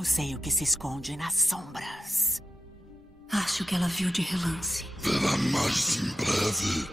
Eu sei o que se esconde nas sombras. Acho que ela viu de relance. Verá mais em breve.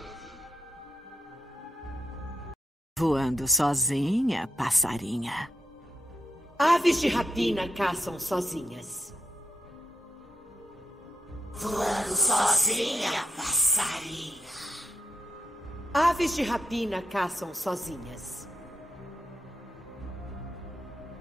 Voando sozinha, passarinha. Aves de rapina caçam sozinhas. Voando sozinha, passarinha. Aves de rapina caçam sozinhas.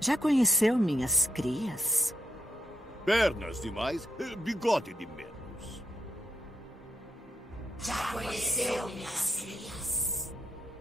Já conheceu minhas crias? Pernas demais, bigode de menos. Já conheceu minhas crias?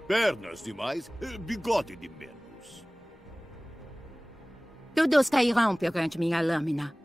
Pernas demais, bigode de menos. Todos cairão perante minha lâmina.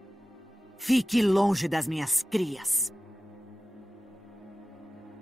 Fique longe das minhas crias.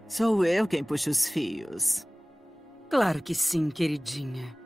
Sou eu quem puxa os fios. Claro que sim, queridinha.